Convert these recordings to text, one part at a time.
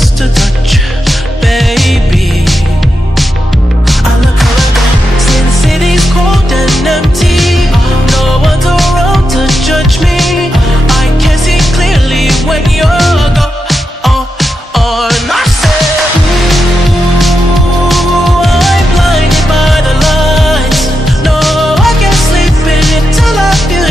just a touch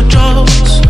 you.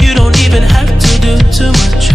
You don't even have to do too much.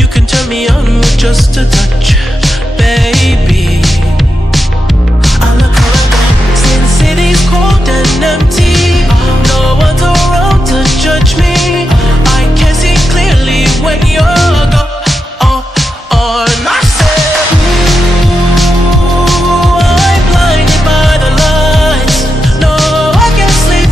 You can turn me on with just a touch.